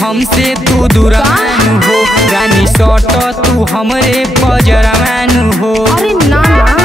हमसे तू दुरान हो। रानी सौटो तू हमरे पजरवान हो। अरे ना ना।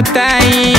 उताई।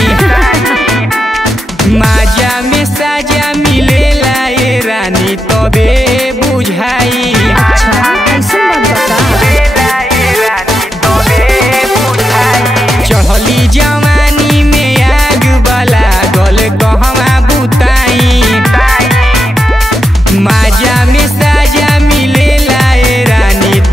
माजा में साजा मिलेला ये रानी तो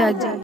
जाएगी